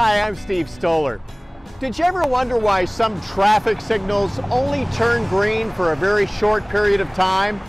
Hi, I'm Steve Stoler. Did you ever wonder why some traffic signals only turn green for a very short period of time?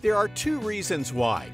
There are two reasons why.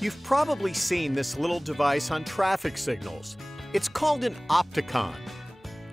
You've probably seen this little device on traffic signals. It's called an Opticom.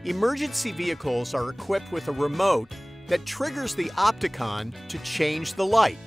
Emergency vehicles are equipped with a remote that triggers the Opticom to change the light.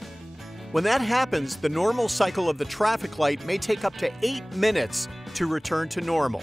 When that happens, the normal cycle of the traffic light may take up to 8 minutes to return to normal.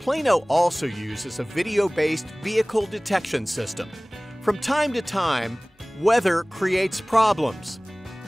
Plano also uses a video-based vehicle detection system. From time to time, weather creates problems.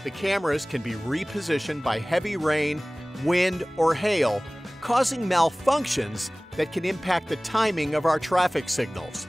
The cameras can be repositioned by heavy rain, wind, or hail, causing malfunctions that can impact the timing of our traffic signals.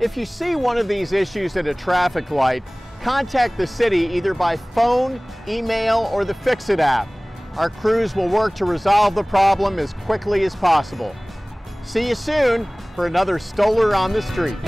If you see one of these issues at a traffic light, contact the city either by phone, email, or the Fix It app. Our crews will work to resolve the problem as quickly as possible. See you soon for another Stoler on the Street.